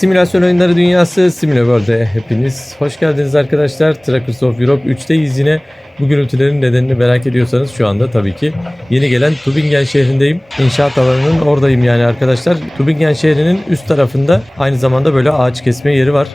Simülasyon oyunları dünyası Simulaworld'e hepiniz hoş geldiniz arkadaşlar. Trackers of Europe 3'teyiz yine. Bu gürültülerin nedenini merak ediyorsanız şu anda tabii ki yeni gelen Tübingen şehrindeyim. İnşaat alanının oradayım yani arkadaşlar. Tübingen şehrinin üst tarafında aynı zamanda böyle ağaç kesme yeri var.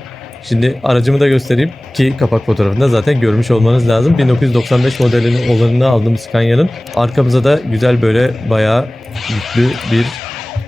Şimdi aracımı da göstereyim ki kapak fotoğrafında zaten görmüş olmanız lazım. 1995 modelinin olanını aldım Scania'nın. Arkamıza da güzel böyle bayağı yüklü bir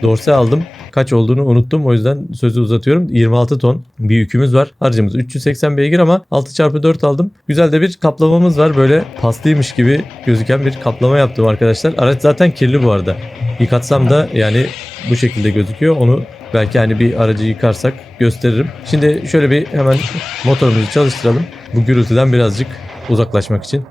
dorse aldım. Kaç olduğunu unuttum o yüzden sözü uzatıyorum. 26 ton bir yükümüz var. Harcımız 380 beygir ama 6x4 aldım. Güzel de bir kaplamamız var. Böyle paslıymış gibi gözüken bir kaplama yaptım arkadaşlar. Araç zaten kirli bu arada. Yıkatsam da yani bu şekilde gözüküyor. Onu belki hani bir aracı yıkarsak gösteririm. Şimdi şöyle bir hemen motorumuzu çalıştıralım. Bu gürültüden birazcık uzaklaşmak için.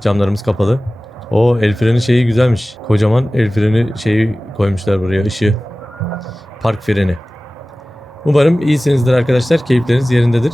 Camlarımız kapalı. O el freni şeyi güzelmiş. Kocaman el freni şeyi koymuşlar buraya ışığı. Park freni. Umarım iyisinizdir arkadaşlar. Keyifleriniz yerindedir.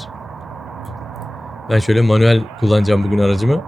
Ben şöyle manuel kullanacağım bugün aracımı.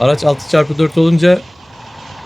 Araç 6x4 olunca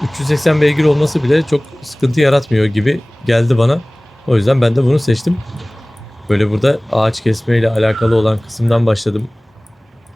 380 beygir olması bile çok sıkıntı yaratmıyor gibi geldi bana. O yüzden ben de bunu seçtim. Böyle burada ağaç kesme ile alakalı olan kısımdan başladım.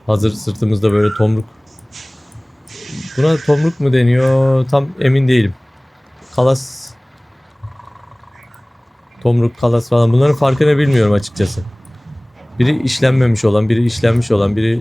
Hazır sırtımızda böyle tomruk. Buna tomruk mu deniyor? Tam emin değilim. Kalas Tomruk, kalas falan bunların farkını bilmiyorum açıkçası. Biri işlenmemiş olan, biri işlenmiş olan, biri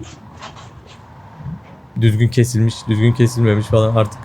düzgün kesilmiş, düzgün kesilmemiş falan artık.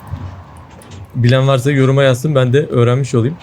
Bilen varsa yoruma yazsın ben de öğrenmiş olayım.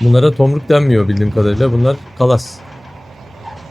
Bunlara tomruk denmiyor bildiğim kadarıyla. Bunlar kalas.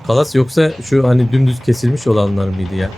Kalas yoksa şu hani dümdüz kesilmiş olanlar mıydı ya?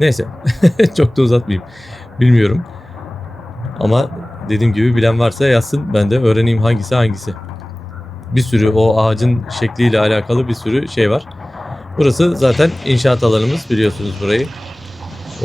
Neyse. Çok da uzatmayayım. Bilmiyorum. Ama dediğim gibi bilen varsa yazsın. Ben de öğreneyim hangisi hangisi bir sürü o ağacın şekliyle alakalı bir sürü şey var. Burası zaten inşaat alanımız biliyorsunuz burayı.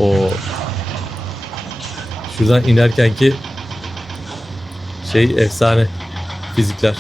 O şuradan inerken ki şey efsane fizikler.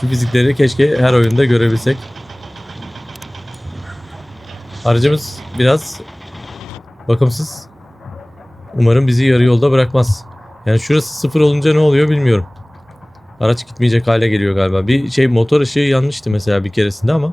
Şu fizikleri keşke her oyunda görebilsek. Aracımız biraz bakımsız Umarım bizi yarı yolda bırakmaz. Yani şurası sıfır olunca ne oluyor bilmiyorum. Araç gitmeyecek hale geliyor galiba. Bir şey motor ışığı yanmıştı mesela bir keresinde ama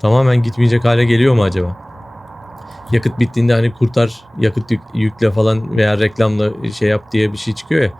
tamamen gitmeyecek hale geliyor mu acaba? Yakıt bittiğinde hani kurtar yakıt yük, yükle falan veya reklamla şey yap diye bir şey çıkıyor ya.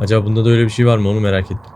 Acaba bunda da öyle bir şey var mı onu merak ettim.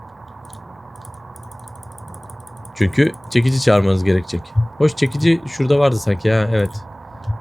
Çünkü çekici çağırmanız gerekecek. Hoş çekici şurada vardı sanki ya evet.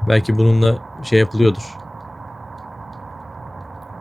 Belki bununla şey yapılıyordur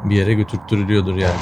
bir yere götürttürülüyordur yani.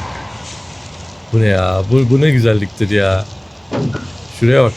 Bu ne ya? Bu, bu ne güzelliktir ya. Şuraya bak.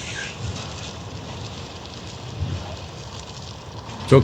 Çok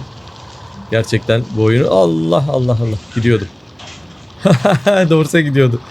gerçekten bu oyunu Allah Allah Allah gidiyordum. Doğrusa gidiyordu.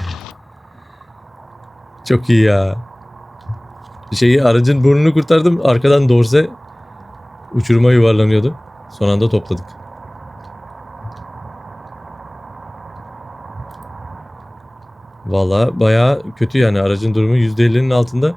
Çok iyi ya. Şeyi aracın burnunu kurtardım. Arkadan Dorse uçuruma yuvarlanıyordu. Son anda topladık. Valla baya kötü yani aracın durumu %50'nin altında.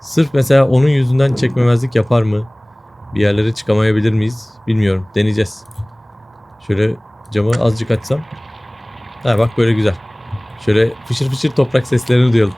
Sırf mesela onun yüzünden çekmemezlik yapar mı? Bir yerlere çıkamayabilir miyiz? Bilmiyorum. Deneyeceğiz. Şöyle camı azıcık açsam. Ha bak böyle güzel. Şöyle fışır fışır toprak seslerini duyalım.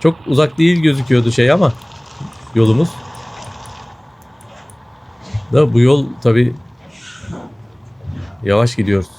Çok uzak değil gözüküyordu şey ama yolumuz. Da bu yol tabi yavaş gidiyoruz.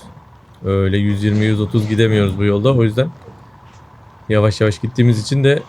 Öyle 120-130 gidemiyoruz bu yolda. O yüzden yavaş yavaş gittiğimiz için de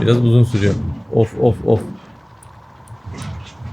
biraz uzun sürüyor. Of of of.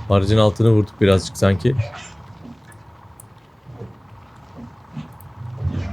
Aracın altını vurduk birazcık sanki.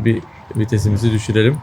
Bir vitesimizi düşürelim.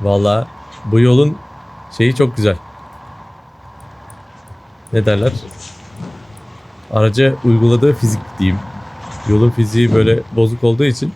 Vallahi bu yolun şeyi çok güzel. Ne derler? Araca uyguladığı fizik diyeyim. Yolun fiziği böyle bozuk olduğu için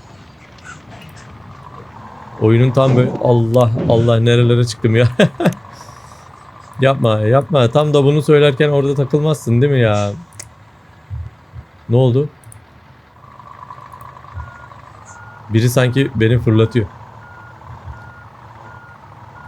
oyunun tam böyle Allah Allah nerelere çıktım ya. yapma yapma tam da bunu söylerken orada takılmazsın değil mi ya? Ne oldu? Biri sanki beni fırlatıyor.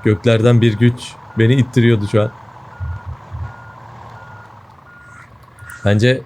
Göklerden bir güç beni ittiriyordu şu an. Bence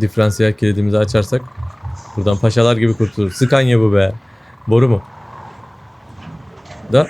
Diferansiyel kilidimizi açarsak buradan paşalar gibi kurtulur. Scania bu be. Boru mu? Da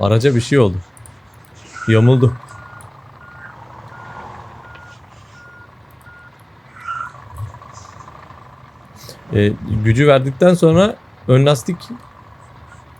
araca bir şey oldu. Yamuldu. E, gücü verdikten sonra ön lastik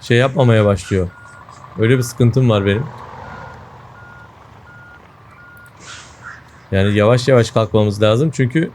şey yapmamaya başlıyor. Öyle bir sıkıntım var benim. Yani yavaş yavaş kalkmamız lazım çünkü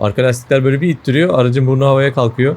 arka lastikler böyle bir ittiriyor. Aracın burnu havaya kalkıyor.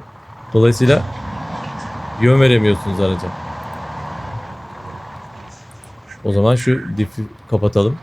Dolayısıyla yön veremiyorsunuz araca. O zaman şu difi kapatalım.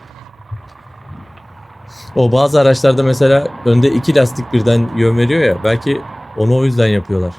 O bazı araçlarda mesela önde iki lastik birden yön veriyor ya. Belki onu o yüzden yapıyorlar.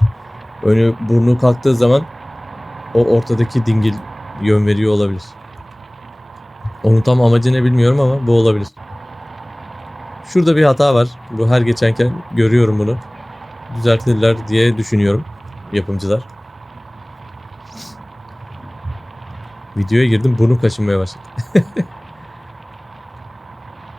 Önü burnu kalktığı zaman o ortadaki dingil yön veriyor olabilir. Onun tam amacı ne bilmiyorum ama bu olabilir. Şurada bir hata var. Bu her geçenken görüyorum bunu. Düzeltirler diye düşünüyorum yapımcılar. Videoya girdim burnum kaşınmaya başladı.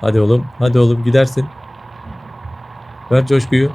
hadi oğlum, hadi oğlum gidersin. Ver coşkuyu.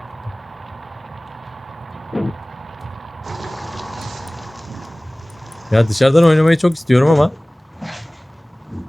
Ya dışarıdan oynamayı çok istiyorum ama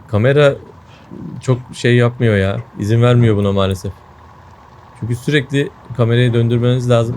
kamera çok şey yapmıyor ya. İzin vermiyor buna maalesef. Çünkü sürekli kamerayı döndürmeniz lazım.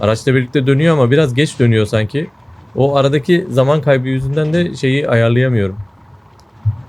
Araçla birlikte dönüyor ama biraz geç dönüyor sanki. O aradaki zaman kaybı yüzünden de şeyi ayarlayamıyorum.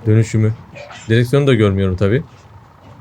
Dönüşümü. Direksiyonu da görmüyorum tabi.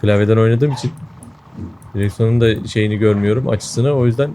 Klavyeden oynadığım için. Direksiyonun da şeyini görmüyorum açısını. O yüzden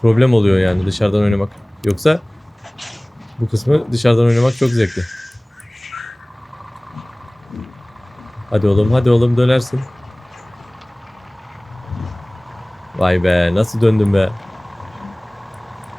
problem oluyor yani dışarıdan oynamak. Yoksa bu kısmı dışarıdan oynamak çok zevkli. Hadi oğlum hadi oğlum dönersin. Vay be nasıl döndüm be.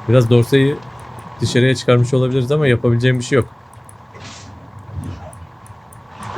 Biraz dorseyi dışarıya çıkarmış olabiliriz ama yapabileceğim bir şey yok.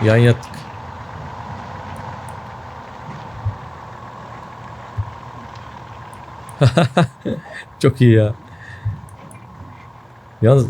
Yan yattık. Çok iyi ya. Yalnız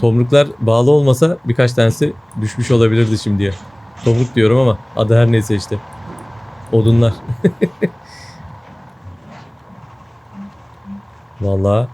tomruklar bağlı olmasa birkaç tanesi düşmüş olabilirdi şimdiye. Tomruk diyorum ama adı her neyse işte. Odunlar. Vallahi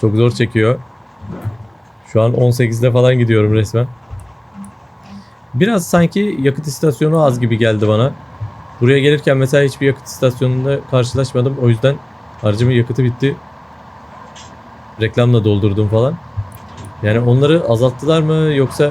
çok zor çekiyor. Şu an 18'de falan gidiyorum resmen. Biraz sanki yakıt istasyonu az gibi geldi bana. Buraya gelirken mesela hiçbir yakıt istasyonunda karşılaşmadım. O yüzden aracımın yakıtı bitti. Reklamla doldurdum falan. Yani onları azalttılar mı yoksa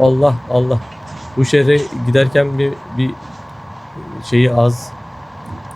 Allah Allah bu şehre giderken bir, bir şeyi az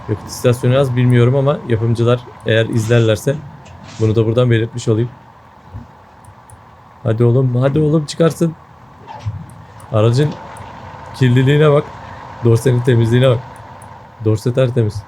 yakıt istasyonu az bilmiyorum ama yapımcılar eğer izlerlerse bunu da buradan belirtmiş olayım. Hadi oğlum hadi oğlum çıkarsın. Aracın kirliliğine bak. Dorsenin temizliğine bak. Dorse tertemiz.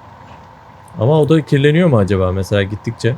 Ama o da kirleniyor mu acaba mesela gittikçe?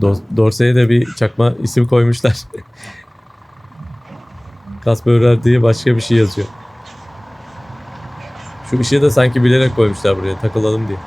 Do- Dorse'ye de bir çakma isim koymuşlar. Kasper diye başka bir şey yazıyor. Şu ışığı da sanki bilerek koymuşlar buraya takılalım diye.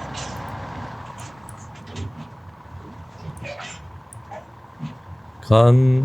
Kan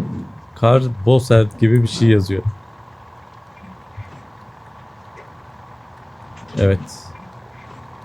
Kar Bosert gibi bir şey yazıyor. Evet.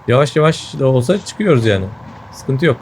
Yavaş yavaş da olsa çıkıyoruz yani. Sıkıntı yok.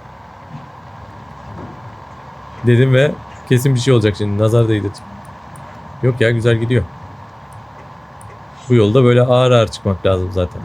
Dedim ve kesin bir şey olacak şimdi. Nazar değdi. Yok ya güzel gidiyor. Bu yolda böyle ağır ağır çıkmak lazım zaten.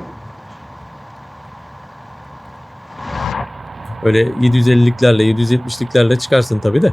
Öyle 750'liklerle 770'liklerle çıkarsın tabi de.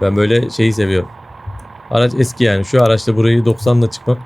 Ben böyle şeyi seviyorum. Araç eski yani. Şu araçla burayı 90'la çıkmak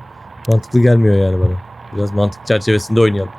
mantıklı gelmiyor yani bana. Biraz mantık çerçevesinde oynayalım.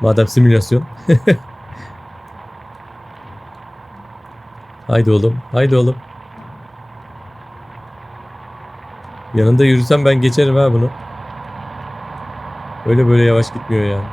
Madem simülasyon. haydi oğlum. Haydi oğlum. Yanında yürüsem ben geçerim ha bunu. Öyle böyle yavaş gitmiyor yani.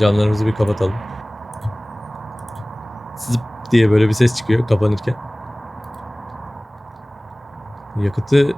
Camlarımızı bir kapatalım. Zıp diye böyle bir ses çıkıyor kapanırken. Yakıtı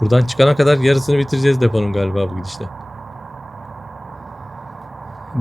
buradan çıkana kadar yarısını bitireceğiz deponun galiba bu gidişle.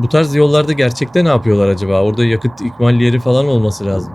Bu tarz yollarda gerçekte ne yapıyorlar acaba? Orada yakıt ikmal yeri falan olması lazım.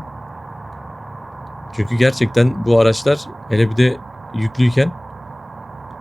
Çünkü gerçekten bu araçlar hele bir de yüklüyken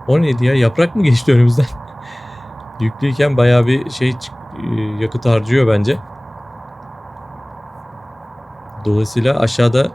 o neydi ya yaprak mı geçti önümüzden? yüklüyken bayağı bir şey e, yakıt harcıyor bence. Dolayısıyla aşağıda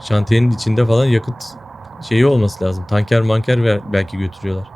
şantiyenin içinde falan yakıt şeyi olması lazım. Tanker manker belki götürüyorlar.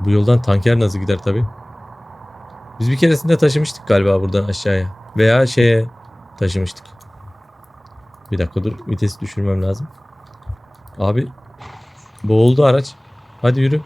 Bu yoldan tanker nasıl gider tabi. Biz bir keresinde taşımıştık galiba buradan aşağıya. Veya şeye taşımıştık. Bir dakika dur. Vitesi düşürmem lazım. Abi boğuldu araç. Hadi yürü.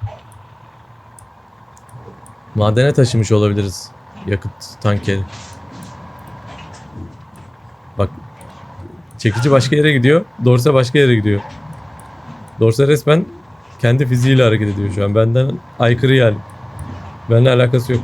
Madene taşımış olabiliriz. Yakıt tankeri. Bak çekici başka yere gidiyor. Dorse başka yere gidiyor. Dorse resmen kendi fiziğiyle hareket ediyor şu an. Benden aykırı yani. Benimle alakası yok.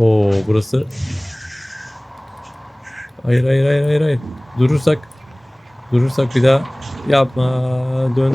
Oo burası. Hayır hayır hayır hayır hayır. Durursak durursak bir daha yapma. Dön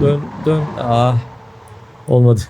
dön dön. Ah. Olmadı.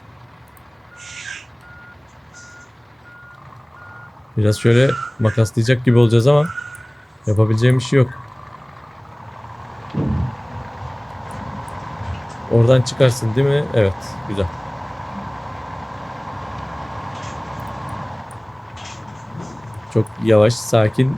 Biraz şöyle makaslayacak gibi olacağız ama yapabileceğim bir şey yok. Oradan çıkarsın değil mi? Evet, güzel. Çok yavaş, sakin,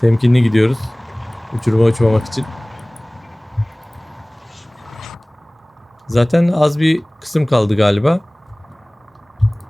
temkinli gidiyoruz. Uçuruma uçmamak için. Zaten az bir kısım kaldı galiba.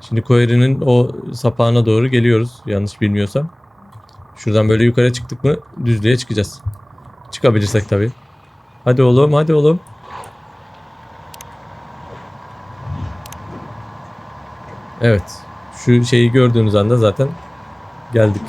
Şimdi Koyeri'nin o sapağına doğru geliyoruz. Yanlış bilmiyorsam. Şuradan böyle yukarı çıktık mı düzlüğe çıkacağız. Çıkabilirsek tabii. Hadi oğlum, hadi oğlum. Evet. Şu şeyi gördüğünüz anda zaten geldik.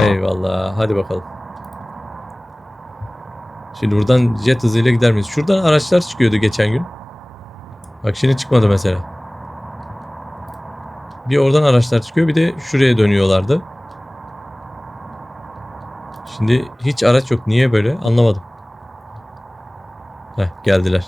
Eyvallah. Hadi bakalım. Şimdi buradan jet hızıyla gider miyiz? Şuradan araçlar çıkıyordu geçen gün. Bak şimdi çıkmadı mesela. Bir oradan araçlar çıkıyor bir de şuraya dönüyorlardı. Şimdi hiç araç yok. Niye böyle? Anlamadım. Heh geldiler.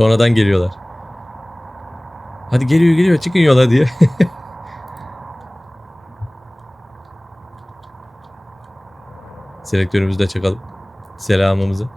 Sonradan geliyorlar. Hadi geliyor geliyor çıkın yola diye. Selektörümüzü de çakalım. Selamımızı.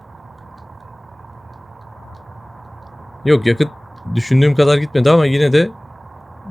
Yok yakıt düşündüğüm kadar gitmedi ama yine de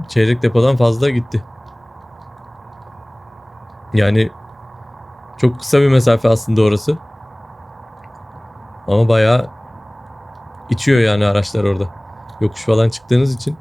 çeyrek depodan fazla gitti. Yani çok kısa bir mesafe aslında orası. Ama bayağı içiyor yani araçlar orada. Yokuş falan çıktığınız için.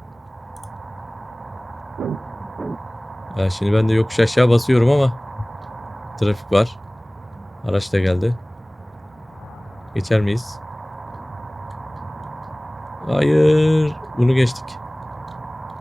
Ya şimdi ben de yokuş aşağı basıyorum ama trafik var. Araç da geldi. Geçer miyiz? Hayır. Bunu geçtik.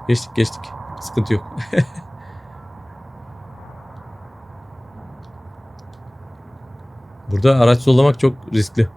Geçtik geçtik. Sıkıntı yok. Burada araç sollamak çok riskli.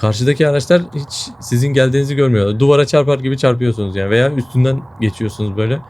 Karşıdaki araçlar hiç sizin geldiğinizi görmüyor. Duvara çarpar gibi çarpıyorsunuz yani veya üstünden geçiyorsunuz böyle.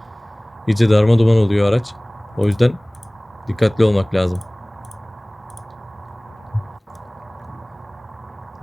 İyice darma duman oluyor araç. O yüzden dikkatli olmak lazım.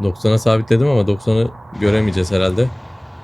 90'a sabitledim ama 90'ı göremeyeceğiz herhalde.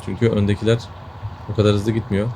Çünkü öndekiler o kadar hızlı gitmiyor.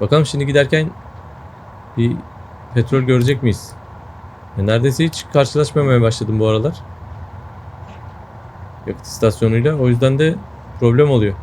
Bakalım şimdi giderken bir petrol görecek miyiz? Ya Neredeyse hiç karşılaşmamaya başladım bu aralar. Yakıt istasyonuyla. O yüzden de problem oluyor.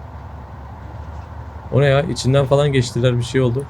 O ne ya? İçinden falan geçtiler bir şey oldu.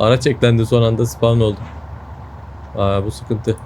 Araç eklendi son anda spawn oldu. Aa bu sıkıntı.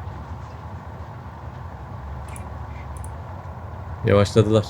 Yavaşladılar.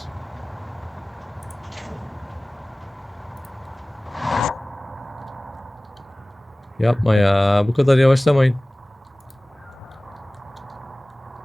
Yapma ya. Bu kadar yavaşlamayın.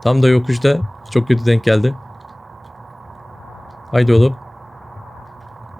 Tam da yokuşta çok kötü denk geldi. Haydi oğlum.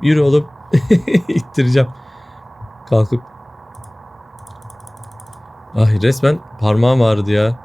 Yürü oğlum. İttireceğim. Kalkıp. Ay resmen parmağım ağrıdı ya.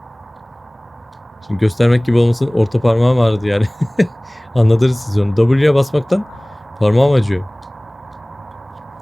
Şimdi göstermek gibi olmasın orta parmağım ağrıdı yani. Anladınız siz onu. W'ye basmaktan parmağım acıyor.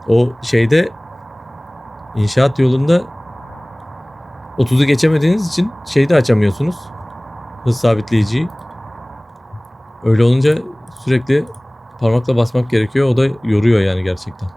O şeyde inşaat yolunda 30'u geçemediğiniz için şeyi de açamıyorsunuz. Hız sabitleyiciyi. Öyle olunca sürekli parmakla basmak gerekiyor. O da yoruyor yani gerçekten.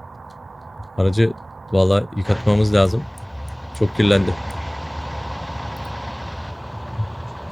Aracı vallahi yıkatmamız lazım. Çok kirlendi.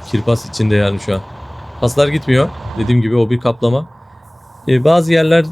Kirpas içinde yani şu an. Paslar gitmiyor. Dediğim gibi o bir kaplama. Ee, bazı yerler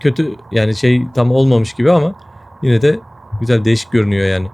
kötü yani şey tam olmamış gibi ama yine de güzel değişik görünüyor yani.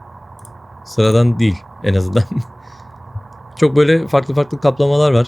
Sıradan değil en azından. Çok böyle farklı farklı kaplamalar var.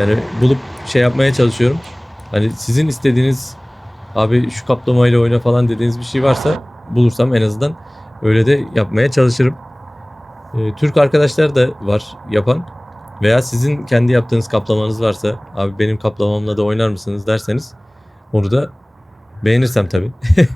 Yani bulup şey yapmaya çalışıyorum. Hani sizin istediğiniz abi şu kaplamayla oyna falan dediğiniz bir şey varsa bulursam en azından öyle de yapmaya çalışırım. Ee, Türk arkadaşlar da var yapan veya sizin kendi yaptığınız kaplamanız varsa abi benim kaplamamla da oynar mısınız derseniz onu da beğenirsem tabii.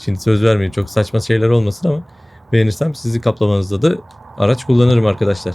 Şimdi söz vermeyin çok saçma şeyler olmasın ama beğenirsem sizi kaplamanızda da araç kullanırım arkadaşlar.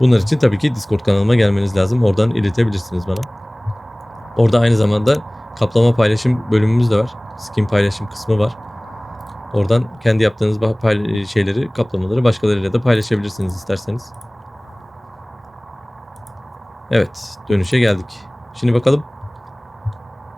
Bunlar için tabii ki Discord kanalıma gelmeniz lazım. Oradan iletebilirsiniz bana. Orada aynı zamanda kaplama paylaşım bölümümüz de var. Skin paylaşım kısmı var. Oradan kendi yaptığınız şeyleri, kaplamaları başkalarıyla da paylaşabilirsiniz isterseniz. Evet, dönüşe geldik. Şimdi bakalım.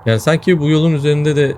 Yani sanki bu yolun üzerinde de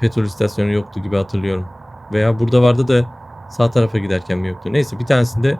petrol istasyonu yoktu gibi hatırlıyorum. Veya burada vardı da sağ tarafa giderken mi yoktu? Neyse bir tanesinde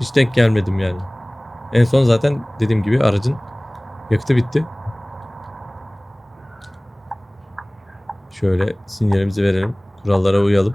hiç denk gelmedim yani. En son zaten dediğim gibi aracın yakıtı bitti. Şöyle sinyalimizi verelim. Kurallara uyalım.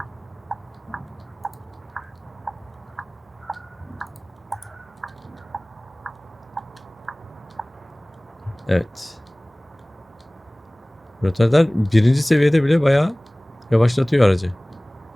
Evet. Rötarder birinci seviyede bile bayağı yavaşlatıyor aracı.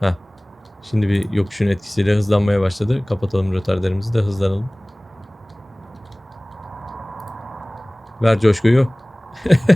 Heh. Şimdi bir yokuşun etkisiyle hızlanmaya başladı. Kapatalım rötarderimizi de hızlanalım. Ver coşkuyu.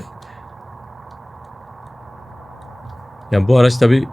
yani bu araç tabi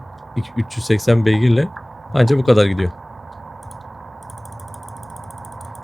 380 beygirle anca bu kadar gidiyor.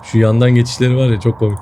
Şu yandan geçişleri var ya çok komik.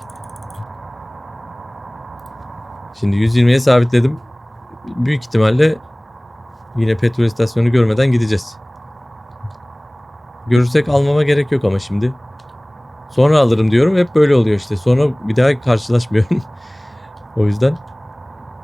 Şimdi 120'ye sabitledim. Büyük ihtimalle yine petrol istasyonu görmeden gideceğiz. Görürsek almama gerek yok ama şimdi. Sonra alırım diyorum. Hep böyle oluyor işte. Sonra bir daha karşılaşmıyorum. o yüzden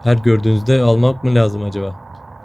her gördüğünüzde almak mı lazım acaba?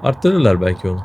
Arttırırlar belki onu.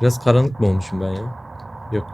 Biraz karanlık mı olmuşum ben ya? Yok.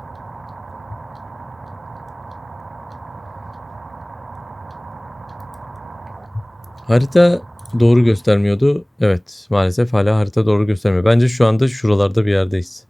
Harita doğru göstermiyordu. Evet maalesef hala harita doğru göstermiyor. Bence şu anda şuralarda bir yerdeyiz.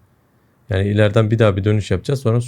Yani ileriden bir daha bir dönüş yapacağız. Sonra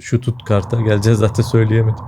şu, tut karta geleceğiz zaten söyleyemedim.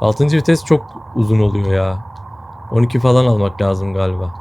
6. vites çok uzun oluyor ya. 12 falan almak lazım galiba.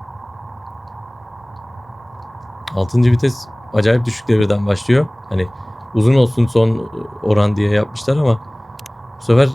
6. vites acayip düşük devirden başlıyor. Hani uzun olsun son oran diye yapmışlar ama bu sefer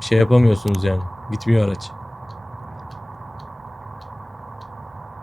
şey yapamıyorsunuz yani. Gitmiyor araç.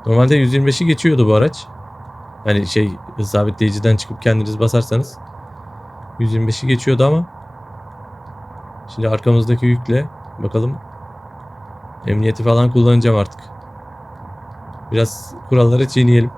Normalde 125'i geçiyordu bu araç. Hani şey sabitleyiciden çıkıp kendiniz basarsanız 125'i geçiyordu ama şimdi arkamızdaki yükle bakalım emniyeti falan kullanacağım artık. Biraz kuralları çiğneyelim.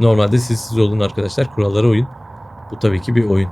Normalde siz siz olun arkadaşlar. Kurallara uyun. Bu tabii ki bir oyun.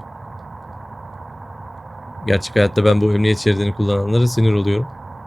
Gerçek hayatta ben bu emniyet şeridini kullananlara sinir oluyorum.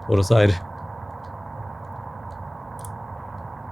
Orası ayrı.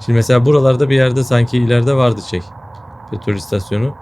Şimdi mesela buralarda bir yerde sanki ileride vardı şey. Petrol istasyonu.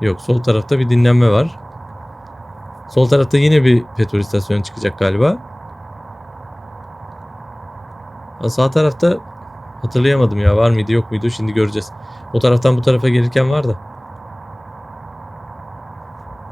Yok sol tarafta bir dinlenme var. Sol tarafta yine bir petrol istasyonu çıkacak galiba. Sağ tarafta hatırlayamadım ya var mıydı yok muydu şimdi göreceğiz. O taraftan bu tarafa gelirken var da.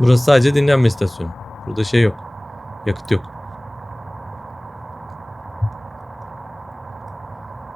Burası sadece dinlenme istasyonu. Burada şey yok. Yakıt yok.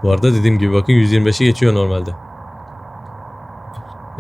Bu arada dediğim gibi bakın 125'i geçiyor normalde.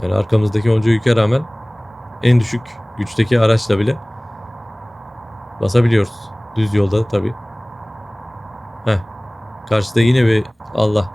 Yani arkamızdaki onca yüke rağmen en düşük güçteki araçla bile basabiliyoruz. Düz yolda tabi. Heh. Karşıda yine bir Allah.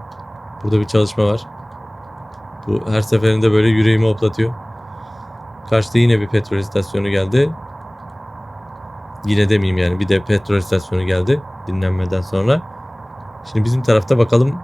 Burada bir çalışma var. Bu her seferinde böyle yüreğimi hoplatıyor. Karşıda yine bir petrol istasyonu geldi. Yine demeyeyim yani bir de petrol istasyonu geldi dinlenmeden sonra. Şimdi bizim tarafta bakalım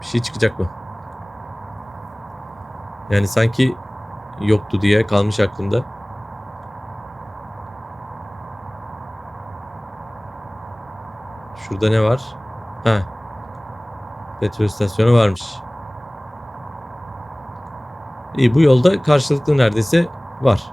bir şey çıkacak mı? Yani sanki yoktu diye kalmış aklımda. Şurada ne var? Ha. Petrol istasyonu varmış. İyi bu yolda karşılıklı neredeyse var.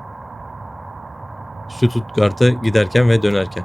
Stuttgart'a giderken ve dönerken.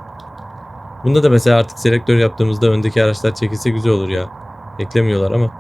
Bunda da mesela artık selektör yaptığımızda öndeki araçlar çekilse güzel olur ya. Eklemiyorlar ama.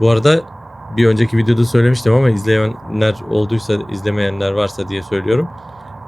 Bu arada bir önceki videoda söylemiştim ama izleyenler olduysa izlemeyenler varsa diye söylüyorum.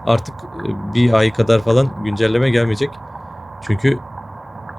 Artık e, bir ay kadar falan güncelleme gelmeyecek. Çünkü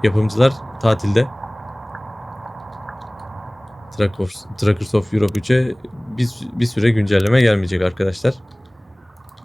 yapımcılar tatilde. Trackers, Trackers of Europe 3'e bir, bir süre güncelleme gelmeyecek arkadaşlar.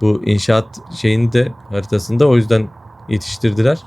Bu inşaat şeyini de haritasında o yüzden yetiştirdiler.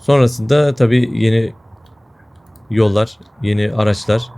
Sonrasında tabii yeni yollar, yeni araçlar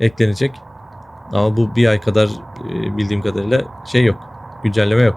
eklenecek. Ama bu bir ay kadar e, bildiğim kadarıyla şey yok. Güncelleme yok.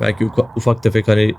Belki ufa- ufak tefek hani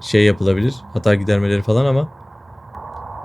şey yapılabilir. Hata gidermeleri falan ama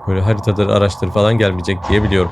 böyle haritadır, araçtır falan gelmeyecek diye biliyorum.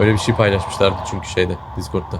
Öyle bir şey paylaşmışlardı çünkü şeyde Discord'da.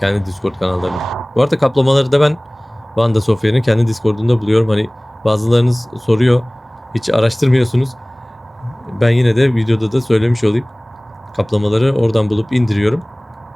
Kendi Discord kanallarında. Bu arada kaplamaları da ben Vanda Sofya'nın kendi Discord'unda buluyorum. Hani bazılarınız soruyor. Hiç araştırmıyorsunuz. Ben yine de videoda da söylemiş olayım. Kaplamaları oradan bulup indiriyorum.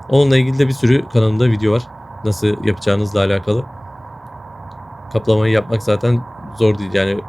Onunla ilgili de bir sürü kanalımda video var. Nasıl yapacağınızla alakalı. Kaplamayı yapmak zaten zor değil. Yani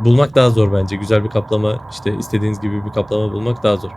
bulmak daha zor bence. Güzel bir kaplama, işte istediğiniz gibi bir kaplama bulmak daha zor.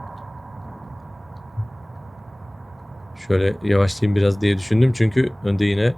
Şöyle yavaşlayayım biraz diye düşündüm. Çünkü önde yine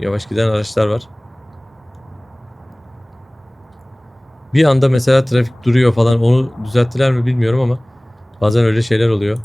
yavaş giden araçlar var. Bir anda mesela trafik duruyor falan onu düzelttiler mi bilmiyorum ama bazen öyle şeyler oluyor.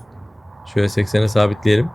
Şöyle 80'e sabitleyelim.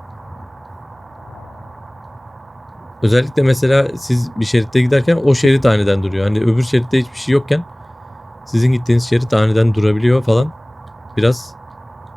Özellikle mesela siz bir şeritte giderken o şerit aniden duruyor. Hani öbür şeritte hiçbir şey yokken sizin gittiğiniz şerit aniden durabiliyor falan. Biraz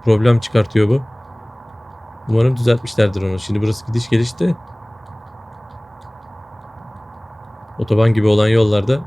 problem çıkartıyor bu. Umarım düzeltmişlerdir onu. Şimdi burası gidiş gelişti. Otoban gibi olan yollarda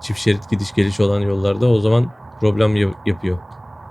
çift şerit gidiş geliş olan yollarda o zaman problem ya- yapıyor.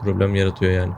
Problem yaratıyor yani.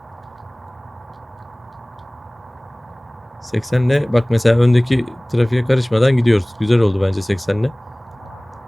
80'le bak mesela öndeki trafiğe karışmadan gidiyoruz. Güzel oldu bence 80'le.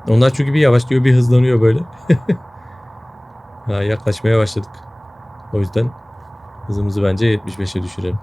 Onlar çünkü bir yavaşlıyor bir hızlanıyor böyle. ha, yaklaşmaya başladık. O yüzden hızımızı bence 75'e düşürelim.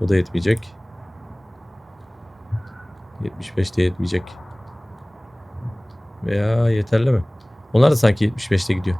O da yetmeyecek. 75 de yetmeyecek. Veya yeterli mi? Onlar da sanki 75'te gidiyor.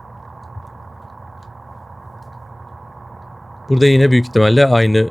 Burada yine büyük ihtimalle aynı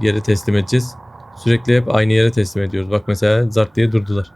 yere teslim edeceğiz. Sürekli hep aynı yere teslim ediyoruz. Bak mesela zart diye durdular.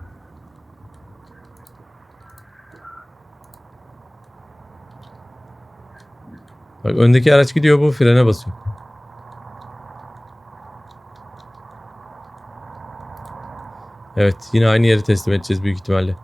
Bak öndeki araç gidiyor bu frene basıyor. Evet yine aynı yere teslim edeceğiz büyük ihtimalle.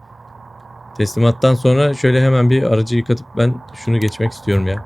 Teslimattan sonra şöyle hemen bir aracı yıkatıp ben şunu geçmek istiyorum ya.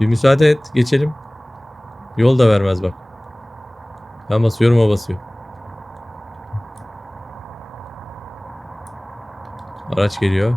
Bir müsaade et geçelim. Yol da vermez bak. Ben basıyorum o basıyor. Araç geliyor.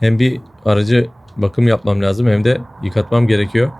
Hem bir aracı bakım yapmam lazım hem de yıkatmam gerekiyor.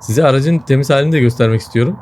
Size aracın temiz halini de göstermek istiyorum.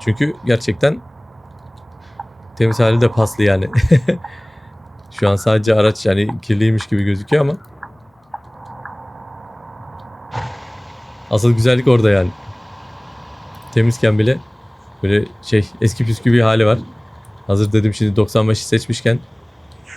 Çünkü gerçekten temiz hali de paslı yani. Şu an sadece araç yani kirliymiş gibi gözüküyor ama asıl güzellik orada yani. Temizken bile böyle şey eski püskü bir hali var. Hazır dedim şimdi 95'i seçmişken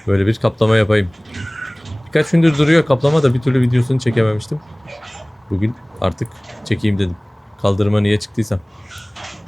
böyle bir kaplama yapayım. Birkaç gündür duruyor kaplama da bir türlü videosunu çekememiştim. Bugün artık çekeyim dedim. Kaldırıma niye çıktıysam.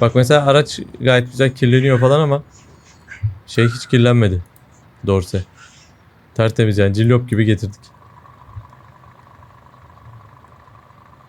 Bak mesela araç gayet güzel kirleniyor falan ama şey hiç kirlenmedi. Dorse. Tertemiz yani cillop gibi getirdik.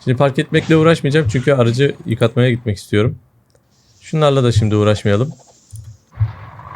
Şimdi park etmekle uğraşmayacağım çünkü aracı yıkatmaya gitmek istiyorum. Şunlarla da şimdi uğraşmayalım.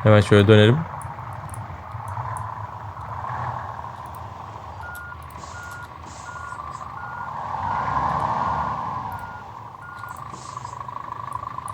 Hemen şöyle dönelim.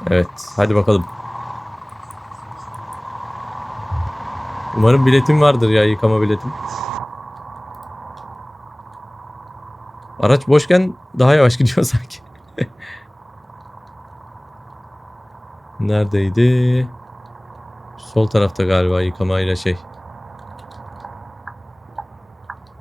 Evet hadi bakalım. Umarım biletim vardır ya yıkama biletim. Araç boşken daha yavaş gidiyor sanki. Neredeydi? Sol tarafta galiba yıkamayla şey.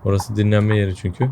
Orası dinlenme yeri çünkü.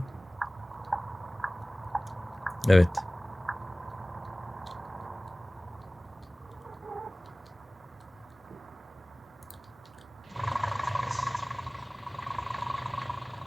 Evet.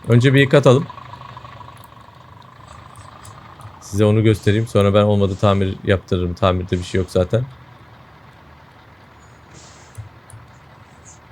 Önce bir yıkatalım. Size onu göstereyim. Sonra ben olmadı tamir yaptırırım. Tamirde bir şey yok zaten.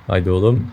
Haydi oğlum.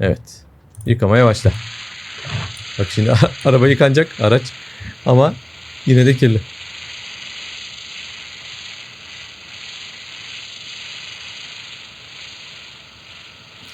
Evet. Yıkamaya başla. Bak şimdi araba yıkanacak araç. Ama yine de kirli.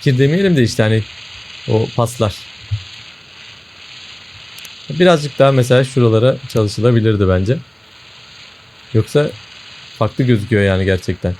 Kir demeyelim de işte hani o paslar. Birazcık daha mesela şuralara çalışılabilirdi bence. Yoksa farklı gözüküyor yani gerçekten.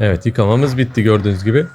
Evet yıkamamız bitti gördüğünüz gibi.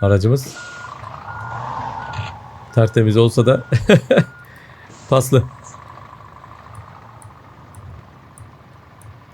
Aracımız tertemiz olsa da paslı.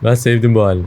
Ben sevdim bu halini.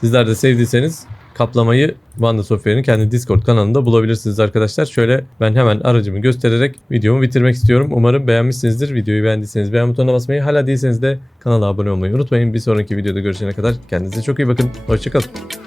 Sizler de sevdiyseniz kaplamayı Vanda Software'in kendi Discord kanalında bulabilirsiniz arkadaşlar. Şöyle ben hemen aracımı göstererek videomu bitirmek istiyorum. Umarım beğenmişsinizdir. Videoyu beğendiyseniz beğen butonuna basmayı, hala değilseniz de kanala abone olmayı unutmayın. Bir sonraki videoda görüşene kadar kendinize çok iyi bakın. Hoşçakalın.